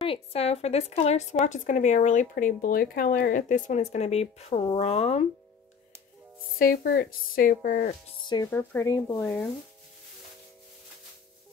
Alright, so for this color swatch, it's going to be a really pretty blue color. This one is going to be Prom. Super, super, super pretty blue.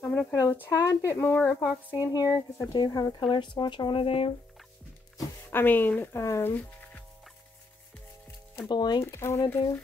I'm going to put a tad bit more epoxy in here because I do have a color swatch I want to do. I mean, um, a blank I want to do.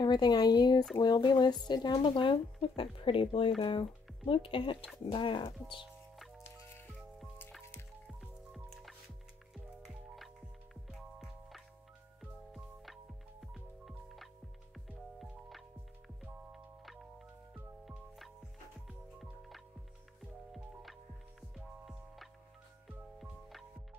Everything I use will be listed down below. Look at that pretty blue though. Look at that.